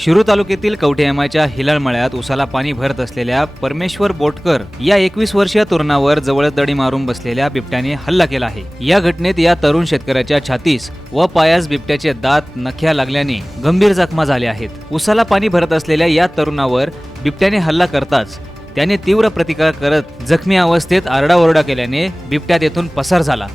शिरू तालुक्यातील कवठेमाच्या हिलाळमळ्यात उसाला पाणी भरत असलेल्या परमेश्वर बोटकर या एकवीस वर्षीय तरुणावर जवळ दडी मारून बसलेल्या बिबट्याने हल्ला केला आहे. या घटनेत या तरुण शेतकऱ्याच्या छातीस व पायास बिबट्याचे दात नख्या लागल्याने गंभीर जखमा झाल्या आहेत. उसाला पाणी भरत असलेल्या या तरुणावर बिबट्याने हल्ला करताच त्याने तीव्र प्रतिकार करत जखमी अवस्थेत आरडाओरडा केल्याने बिबट्या तेथून पसार झाला.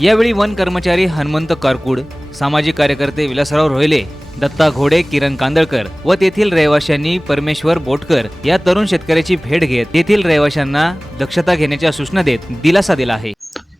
यावेळी वन कर्मचारी हनुमंत कारकूड सामाजिक कार्यकर्ते विलासराव रोहिले दत्ता घोडे किरण कांदळकर व तेथील रहिवाशांनी परमेश्वर बोटकर या तरुण शेतकऱ्याची भेट घेत तेथील रहिवाशांना दक्षता घेण्याच्या सूचना देत दिलासा दिला आहे.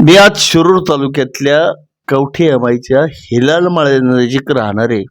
मी आज शिरूर तालुक्यातल्या कवठे अमाईच्या हिलालमाळे नजीक राहणारे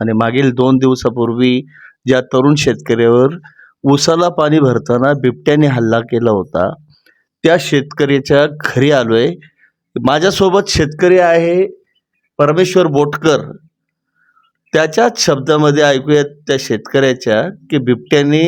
आणि मागील दोन दिवसापूर्वी ज्या तरुण शेतकऱ्यावर उसाला पाणी भरताना बिबट्याने हल्ला केला होता त्या शेतकऱ्याच्या घरी आलोय. माझ्यासोबत शेतकरी आहे परमेश्वर बोटकर. त्याच्याच शब्दामध्ये ऐकूयात त्या शेतकऱ्याच्या की बिबट्याने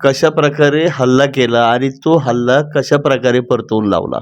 कशा प्रकारे हल्ला केला आणि तो हल्ला कशा प्रकारे परतवून लावला?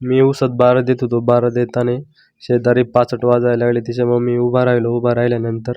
मी उसत बारा देत होतो. बारा देताना शेजारी पाचट वाजायला लागले. त्याच्यामुळे मी उभा राहिलो. उभा राहिल्यानंतर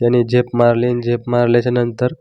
त्याने झेप मारली आणि झेप मारल्याच्या नंतर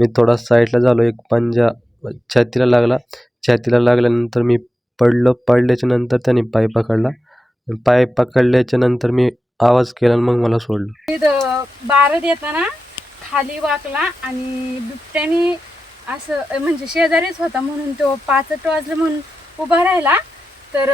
मी थोडा साईडला झालो. एक पंजा छातीला लागला. छातीला लागल्यानंतर मी पडलो. पडल्याच्या नंतर त्याने पाय पकडला. पाय पकडल्याच्या नंतर मी आवाज केला आणि मग मला सोडलं. तिथं बारत येताना खाली वाकला आणि बिबट्याने असं म्हणजे शेजारीच होता म्हणून तो पाचट वाजलं म्हणून उभा राहिला. तर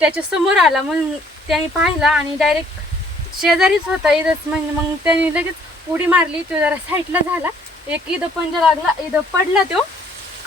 त्याच्यासमोर आला म्हणून त्याने पाहिला आणि डायरेक्ट शेजारीच होता इथंच. म्हणजे मग त्याने लगेच उडी मारली. तो जरा साईडला झाला. एक इथं पंजा लागला इथं पडला तो.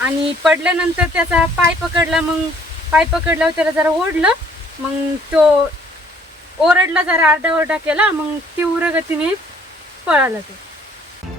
आणि पडल्यानंतर त्याचा पाय पकडला. मग पाय पकडल्यावर त्याला जरा ओढलं. मग तो ओरडला जरा आरडाओरडा केला मग तीव्र गतीने पळाला ते.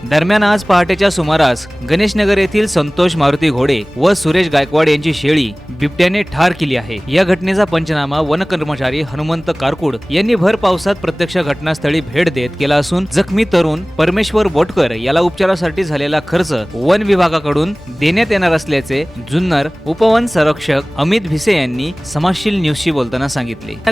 दरम्यान आज पहाटेच्या सुमारास गणेशनगर येथील संतोष मारुती घोडे व सुरेश गायकवाड यांची शेळी बिबट्याने ठार केली आहे. या घटनेचा पंचनामा वन कर्मचारी हनुमंत कारकुड यांनी भर पावसात प्रत्यक्ष घटनास्थळी भेट देत केला असून जखमी तरुण परमेश्वर बोटकर याला उपचारासाठी झालेला खर्च वन विभागाकडून देण्यात येणार असल्याचे जुन्नर उपवन संरक्षक अमित भिसे यांनी समाजशील न्यूजशी बोलताना सांगितले. या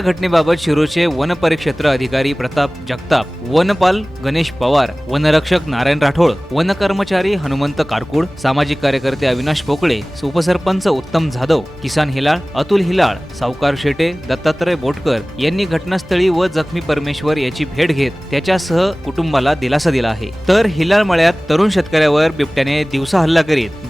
घटनेबाबत शिरोचे वन परिक्षेत्र अधिकारी प्रताप जगताप वनपाल गणेश पवार वनरक्षक नारायण राठोड वन कर्मचारी हनुमंत कारकूड सामाजिक कार्यकर्ते अविनाश पोकळे उपसरपंच उत्तम जाधव किसान हिलाळ अतुल हिलाळ सावकार शेटे दत्तात्रय बोटकर यांनी घटनास्थळी व जखमी परमेश्वर याची भेट घेत त्याच्यासह कुटुंबाला दिलासा दिला आहे. तर हिलाळ मळ्यात तरुण शेतकऱ्यावर बिबट्याने दिवसा हल्ला करीत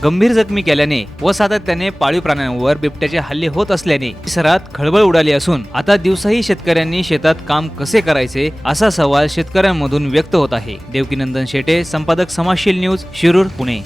गंभीर जखमी केल्याने व सातत्याने पाळीव प्राण्यांवर बिबट्याचे हल्ले होत असल्याने परिसरात खळबळ उडाली असून आता दिवसाही शेतकऱ्यांनी शेतात काम कसे करायचे असा सवाल शेतकऱ्यांमधून व्यक्त होत आहे. देवकीनंदन शेटे संपादक समाजशील न्यूज शिरूर पुणे.